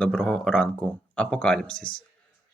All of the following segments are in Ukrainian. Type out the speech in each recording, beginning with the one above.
Доброго ранку. Апокаліпсис.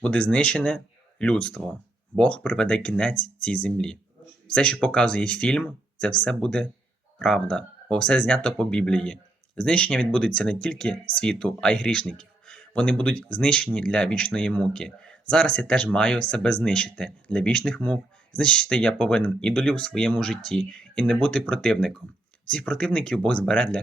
Буде знищене людство. Бог приведе кінець цій землі. Все, що показує фільм, це все буде правда, бо все знято по Біблії. Знищення відбудеться не тільки світу, а й грішників. Вони будуть знищені для вічної муки. Зараз я теж маю себе знищити для вічних мук. Знищити я повинен ідолів у своєму житті і не бути противником. Всіх противників Бог збере для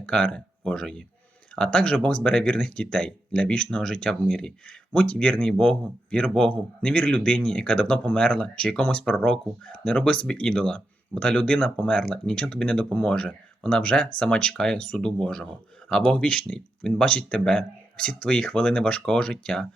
кари Божої. А також Бог збере вірних дітей для вічного життя в мирі. Будь вірний Богу, вір Богу, не вір людині, яка давно померла, чи якомусь пророку, не роби собі ідола, бо та людина померла і нічим тобі не допоможе. Вона вже сама чекає суду Божого. А Бог вічний, Він бачить тебе, всі твої хвилини важкого життя.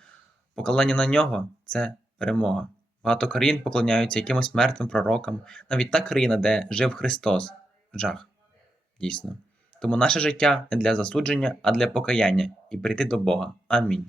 Покладання на нього це перемога. Багато країн поклоняються якимось мертвим пророкам, навіть та країна, де жив Христос. Жах. Дійсно. Тому наше життя не для засудження, а для покаяння і прийти до Бога. Амінь.